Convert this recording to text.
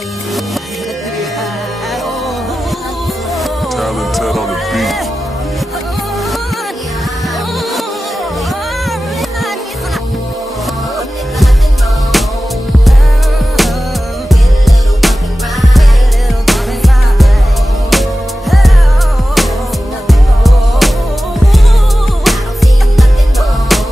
Bye.